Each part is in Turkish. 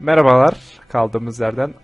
Merhabalar kaldığımız yerden.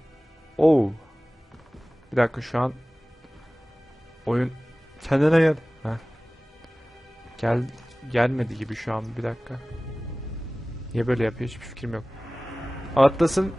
Oo. Bir dakika şu an oyun kendine gel. Heh. Gel gelmedi gibi şu an bir dakika. Niye böyle yapıyor hiçbir fikrim yok. Atlas'ın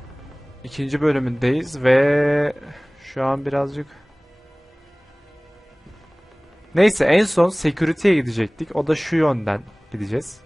ikinci bölümündeyiz ve şu an birazcık Neyse en son security'ye gidecektik. O da şu yönden gideceğiz.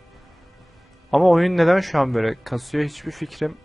Ama oyun neden şu an böyle kasıyor hiçbir fikrim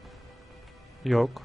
Yok.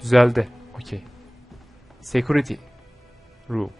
Düzeldi. Okey. Security. Room.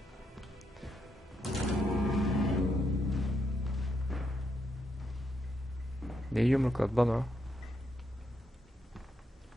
Neyi yumrukladı lan o?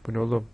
Bu ne oğlum?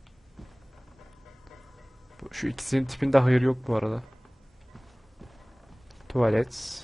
Şu ikisinin tipinde hayır yok bu arada. Tuvalet.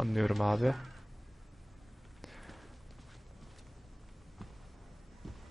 Anlıyorum abi.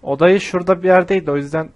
Odayı şurada bir yerdeydi o yüzden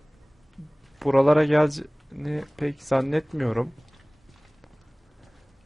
buralara geleceğini pek zannetmiyorum.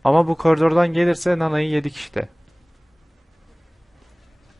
Ama bu koridordan gelirse Nana'yı yedik işte.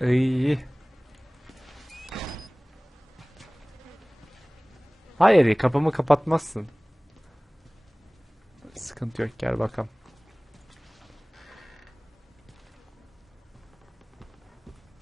İyi. Hayır, kapımı kapatmazsın. Sıkıntı yok, gel bakalım.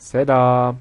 Selam.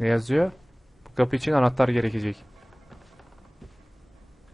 Ne yazıyor? Bu kapı için anahtar gerekecek.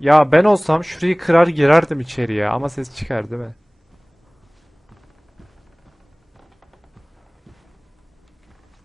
Ya ben olsam şurayı kırar girerdim içeriye ama ses çıkar değil mi?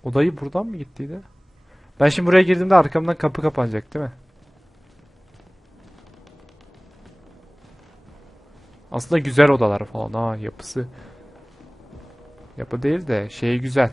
Odayı buradan mı gittiydi? Ben şimdi buraya girdiğimde arkamdan kapı kapanacak değil mi? Aslında güzel odalar falan ha yapısı. Yapı değil de şeyi güzel.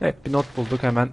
Evet bir not bulduk hemen.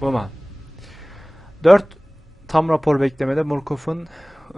Buma. 4 tam rapor beklemede Murkoff'un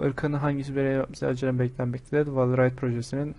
ırkını hangisi bir acilen beklenmektedir. Valorite projesinin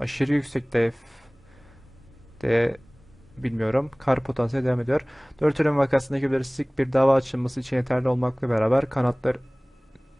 aşırı yüksek def de bilmiyorum. Kar potansiyeli devam ediyor. 4 ölüm vakasındaki belirsizlik bir dava açılması için yeterli olmakla beraber kanatlar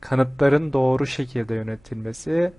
kanıtların doğru şekilde yönetilmesi,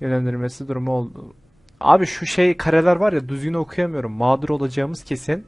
yönlendirilmesi durumu oldu. Abi şu şey kareler var ya düzgün okuyamıyorum. Mağdur olacağımız kesin.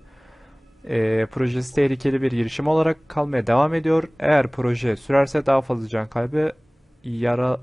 Ee, projesi tehlikeli bir girişim olarak kalmaya devam ediyor. Eğer proje sürerse daha fazla can kaybı yara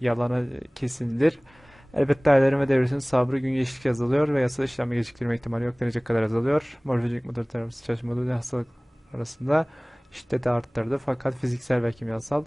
yalana kesindir. Elbette ayların ve devresinin sabrı gün geçtikçe azalıyor ve yasal işlemi geciktirme ihtimali yok denecek kadar azalıyor. Morfolojik motor terapisi çalışmadığı hastalık arasında şiddeti arttırdı fakat fiziksel ve kimyasal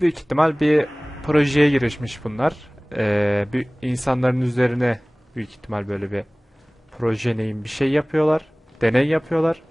büyük ihtimal bir projeye girişmiş bunlar. Ee, bir insanların üzerine büyük ihtimal böyle bir proje neyim bir şey yapıyorlar. Deney yapıyorlar.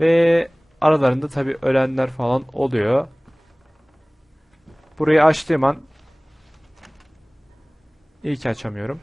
Ve aralarında tabi ölenler falan oluyor. Burayı açtığım an iyi ki açamıyorum.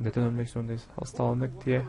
Neden ölmek zorundayız? Hastalandık diye.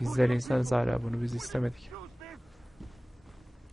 Bizler insanız hala bunu biz istemedik.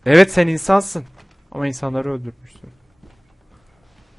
Evet sen insansın. Ama insanları öldürmüşsün.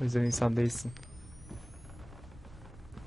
O insan değilsin.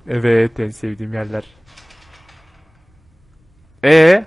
Evet en sevdiğim yerler. E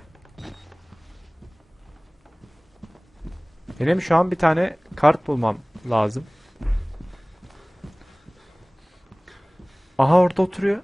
Benim şu an bir tane kart bulmam lazım. Aha orada oturuyor.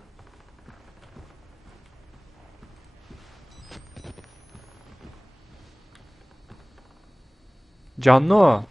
Canlı o.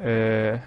Ee,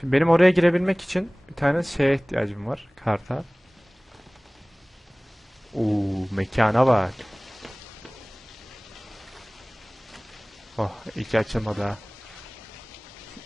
şimdi benim oraya girebilmek için bir tane şeye ihtiyacım var. Karta. Oo, mekana bak. Oh, iyi ki açılmadı ha.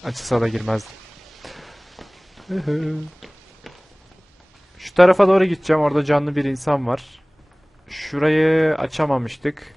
Açılsa da girmezdim. Şu tarafa doğru gideceğim. Orada canlı bir insan var. Şurayı açamamıştık.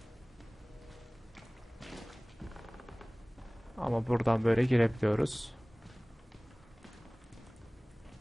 Ama buradan böyle girebiliyoruz.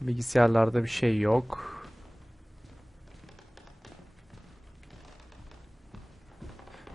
Bilgisayarlarda bir şey yok.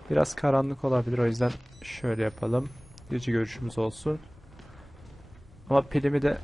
Biraz karanlık olabilir o yüzden şöyle yapalım. Gece görüşümüz olsun. Ama pilimi de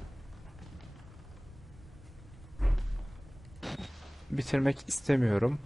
bitirmek istemiyorum.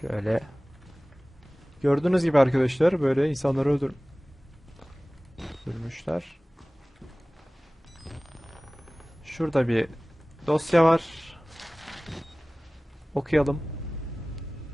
Şöyle. Gördüğünüz gibi arkadaşlar böyle insanları öldür öldürmüşler. Şurada bir dosya var. Okuyalım.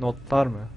Notlar mı?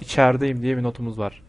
İçerideyim diye bir notumuz var.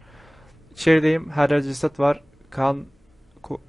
İçerideyim. Her yer var. Kan,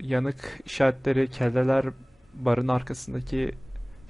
yanık işaretleri, kelleler barın arkasındaki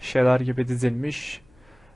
şeyler gibi dizilmiş.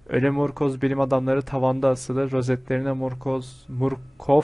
Ölü Murkoz bilim adamları tavanda asılı. Rozetlerine Murkoz, Murkov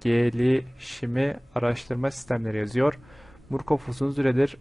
gelişimi araştırma sistemleri yazıyor. Murkov uzun süredir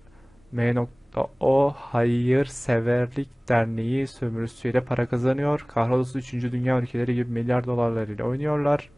M.O. Hayırseverlik Derneği sömürüsüyle para kazanıyor. Kahrolası 3. Dünya ülkeleri gibi milyar dolarlarıyla oynuyorlar.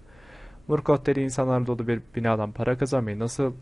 Murkov deli insanlar dolu bir binadan para kazanmayı nasıl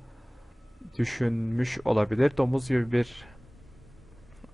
düşünmüş olabilir? Domuz gibi bir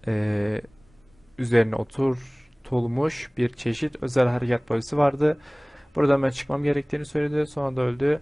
eee, üzerine oturtulmuş bir çeşit özel harekat polisi vardı. Buradan ben çıkmam gerektiğini söyledi. Sonra da öldü.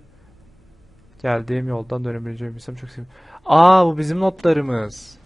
Geldiğim yoldan dönebileceğimi bilsem çok sevinirim. Aa bu bizim notlarımız.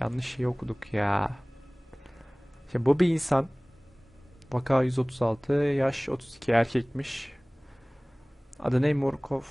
Yanlış şey okuduk ya. Şimdi bu bir insan. Vaka 136, yaş 32 erkekmiş. Adı ne? Murkov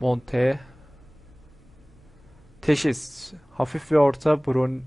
Monte. Teşhis. Hafif ve orta bron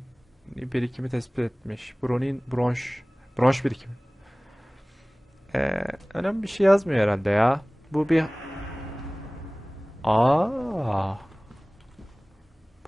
birikimi tespit etmiş. Bronin bronş bronş birikimi. Ee, önemli bir şey yazmıyor herhalde ya. Bu bir Aa.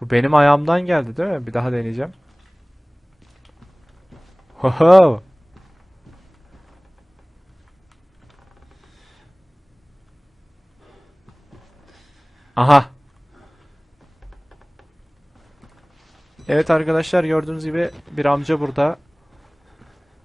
Bu benim ayağımdan geldi değil mi? Bir daha deneyeceğim. Ho Aha. Evet arkadaşlar gördüğünüz gibi bir amca burada.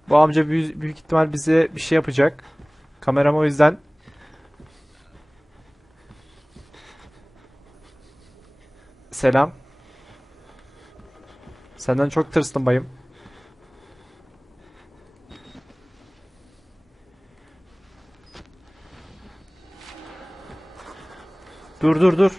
Bu amca büyük, büyük ihtimal bize bir şey yapacak. Kameram o yüzden Selam. Senden çok tırstım bayım. Dur dur dur.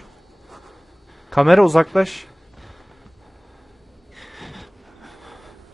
Kamera uzaklaş.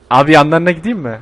Abi yanlarına gideyim mi?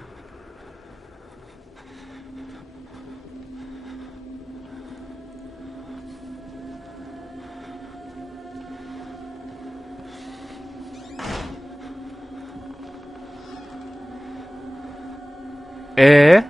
Ee?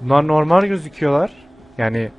Bunlar normal gözüküyorlar. Yani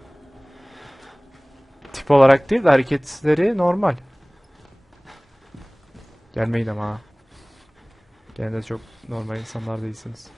tip olarak değil de hareketleri normal. Gelmeyin ama. ha. Gene de çok normal insanlar değilsiniz.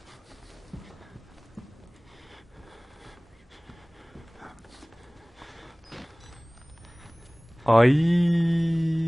Ay.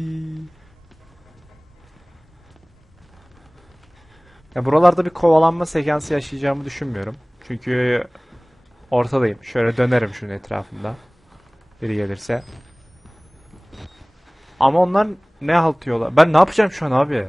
Ya buralarda bir kovalanma sekansı yaşayacağımı düşünmüyorum. Çünkü ortadayım. Şöyle dönerim şunun etrafında. Biri gelirse. Ama onlar ne haltıyorlar? Ben ne yapacağım şu an abi?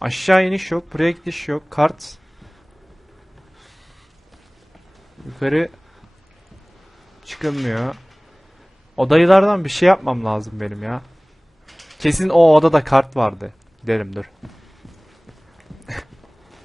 Aşağı iniş yok, buraya gidiş yok. Kart. Yukarı çıkılmıyor. O dayılardan bir şey yapmam lazım benim ya. Kesin o odada kart vardı. Gidelim dur.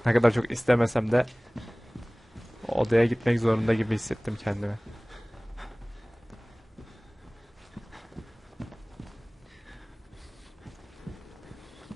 Ne kadar çok istemesem de odaya gitmek zorunda gibi hissettim kendimi.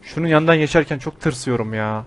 Şunun yanından geçerken çok tırsıyorum ya.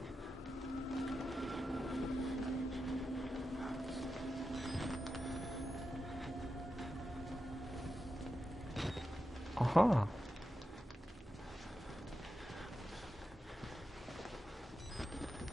Aha.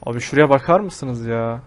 Abi şuraya bakar mısınız ya?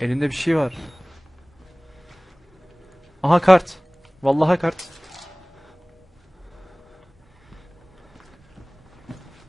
Elinde bir şey var. Aha kart. Vallahi kart.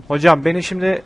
Hocam beni şimdi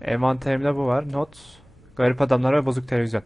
Envanterimde bu var. Not. Garip adamlar ve bozuk televizyon.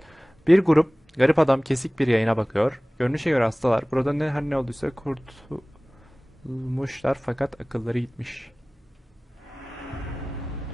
Bir grup Garip adam kesik bir yayına bakıyor. Görünüşe göre hastalar. Burada ne her ne olduysa kurtulmuşlar fakat akılları gitmiş.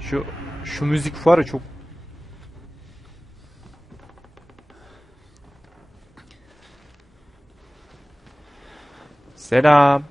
Şu şu müzik var ya çok Selam.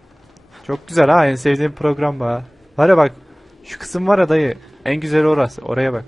Çok güzel ha en sevdiğim program bu ha. Var ya bak şu kısım var ya dayı. En güzeli orası. Oraya bak.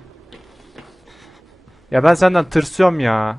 Ya ben senden tırsıyorum ya.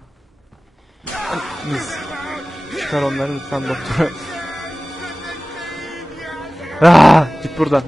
Çıkar onları lütfen doktora. Ah, git buradan.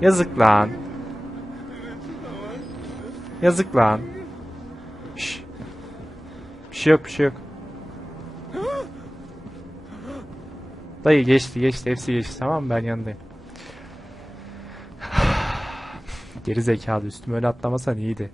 Yazık lan. Yazık lan. Şş. Bir şey yok bir şey yok. Dayı geçti geçti hepsi geçti tamam mı ben yanındayım. Geri zekalı üstüme öyle atlamasan iyiydi.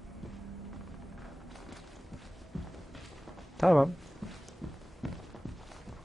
Tamam.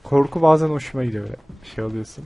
Korku bazen hoşuma gidiyor böyle. Şey oluyorsun.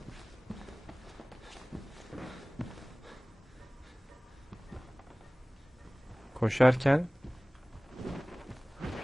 Koşarken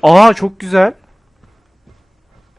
Aa çok güzel.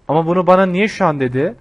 Ama bunu bana niye şu an dedi?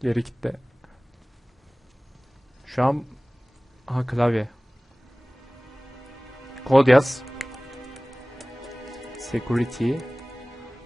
Geri kitle. Şu an Aha klavye. Kod yaz. Security.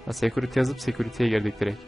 Ha, security yazıp security'ye girdik direkt.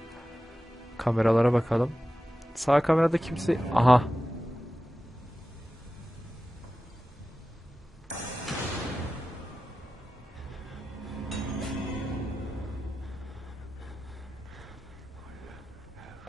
Kameralara bakalım. Sağ kamerada kimse... Aha.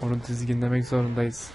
Onu dizginlemek zorundayız.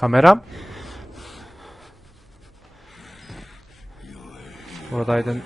Kameram. Buradaydın.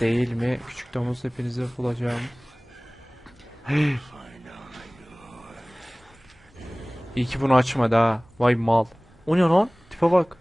Değil mi? Küçük domuz hepinizi bulacağım. İyi ki bunu açmadı ha. Vay mal. O ne lan? Tipe bak.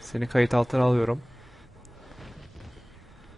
Seni kayıt altına alıyorum.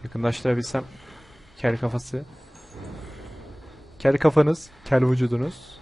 Yakınlaştırabilsem. Kel kafası. Kel kafanız, kel vücudunuz.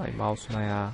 Ay mouse'una ya.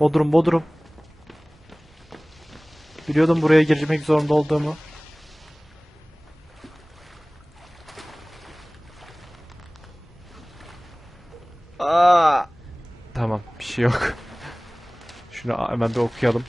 Bodrum, Bodrum. Biliyordum buraya girmek zorunda olduğumu. Tamam, bir şey yok. Şunu hemen bir okuyalım.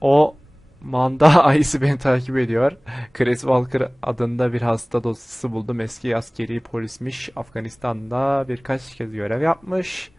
O manda ayısı beni takip ediyor. Chris Walker adında bir hasta dosyası buldum. Eski askeri polismiş. Afganistan'da birkaç kez görev yapmış.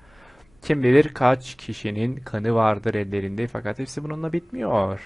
Kim bilir kaç kişinin kanı vardır ellerinde fakat hepsi bununla bitmiyor.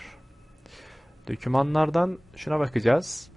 Dokümanlardan şuna bakacağız.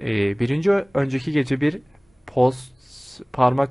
Ee, birinci önceki gece bir post parmak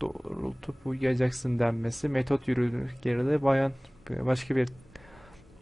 doğrultup uyuyacaksın denmesi metot yürüdü geride. Bayan başka bir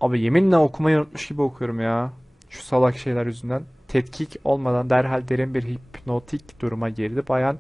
abi yeminle okumayı unutmuş gibi okuyorum ya. Şu salak şeyler yüzünden. Tetkik olmadan derhal derin bir hipnotik duruma girdi. Bayan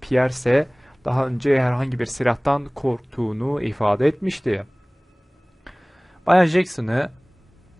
Pierce daha önce herhangi bir silahtan korktuğunu ifade etmişti. Bayan Jackson'ı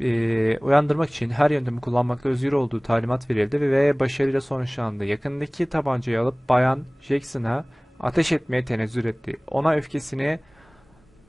e, uyandırmak için her yöntemi kullanmakta özgür olduğu talimat verildi ve başarıyla sonuçlandı. Yakındaki tabancayı alıp Bayan Jackson'a ateş etmeye tenezzül etti. Ona öfkesini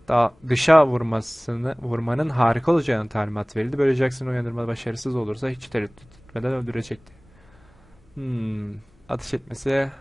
da dışa vurmasını vurmanın harika olacağını talimat verildi. Böyle Jackson'ı uyandırma başarısız olursa hiç tereddüt etmeden öldürecekti. Hmm, ateş etmesi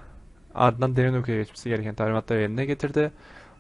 ardından derin uykuya geçmesi gereken talimatları yerine getirdi.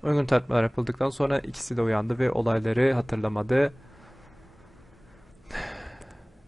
Uygun tartmalar yapıldıktan sonra ikisi de uyandı ve olayları hatırlamadı.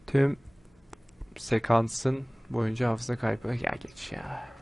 Tüm sekansın boyunca hafıza kaybı. Ya geç ya.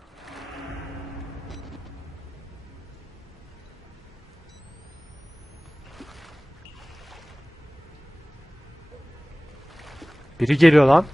Biri geliyor lan.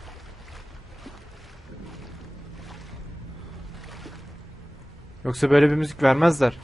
Yoksa böyle bir müzik vermezler.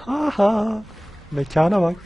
Ha ha. Mekana bak.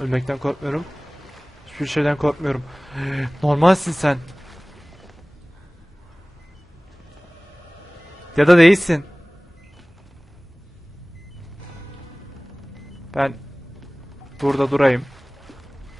Ölmekten korkmuyorum. Hiçbir şeyden korkmuyorum. Normalsin sen. Ya da değilsin. Ben burada durayım.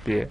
Bir.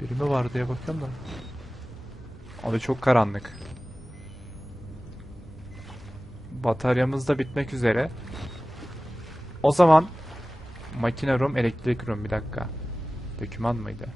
Biri mi var diye bakıyorum da. Abi çok karanlık. Bataryamız da bitmek üzere. O zaman makine room, elektrik room bir dakika. Doküman mıydı?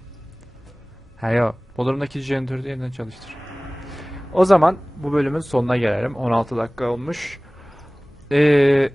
Ha yok. Bodrum'daki jeneratörü de yeniden çalıştır. O zaman bu bölümün sonuna gelelim. 16 dakika olmuş. Ee,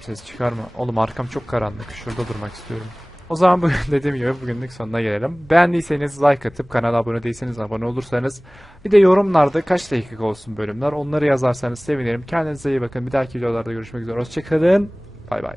ses çıkarma. Oğlum arkam çok karanlık. Şurada durmak istiyorum. O zaman bugün dediğim gibi bugünlük sonuna gelelim. Beğendiyseniz like atıp kanala abone değilseniz abone olursanız bir de yorumlarda kaç dakika olsun bölümler onları yazarsanız sevinirim. Kendinize iyi bakın. Bir dahaki videolarda görüşmek üzere. Hoşçakalın. Bay bay.